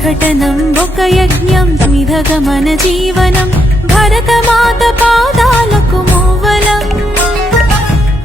సంఘటనం ఒక యజ్ఞం మిధగ మన జీవనం భరతమాత పాదాలకు మూవలం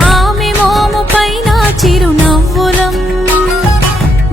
ఆమె మోము పైన చిరునవ్వులం.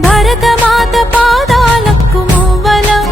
భరతమాత పాదాలకు మూవలం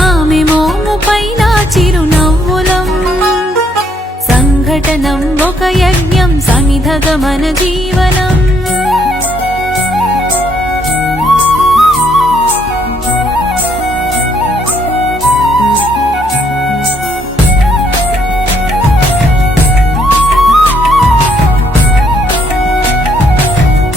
ఆమె మోము పైన చిరునవ్వులం. సంఘటనం ఒక యజ్ఞం సమిధగ మన జీవనం.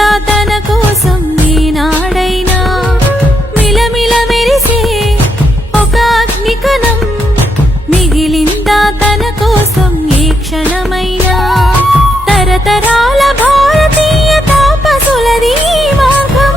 నిలిచిందా తన కోసం ఏనాడైనా మిలమిల మెరిసే ఒక అగ్నికణం మిగిలిందా తన కోసం ఏ క్షణమైనా? తరతరాల భారతీయ తాపసులది మార్గం.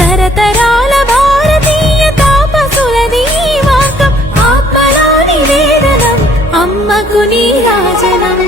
తరతరాల భారతీయ తాపసులది ఈ మార్గం. ఆత్మలో నివేదనం అమ్మకు నీరాజనం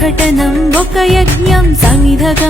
సంఘటనం ఒక యజ్ఞం సమిధగ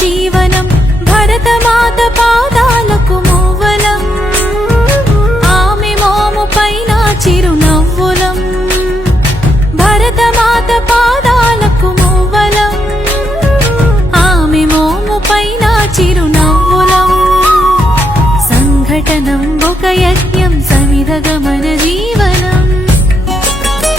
జీవనం భరతమాత పాదాలకు మూవలం.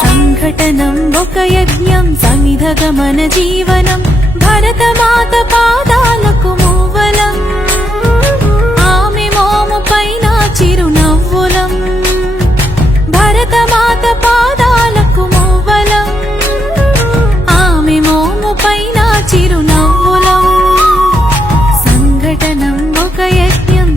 సంఘటనం ఒక యజ్ఞం సమిధగ మన జీవనం భరతమాత పాదా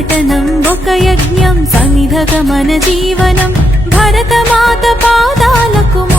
పఠనం ఒక యజ్ఞం సమిధక మన జీవనం. భరతమాత పాదాలకు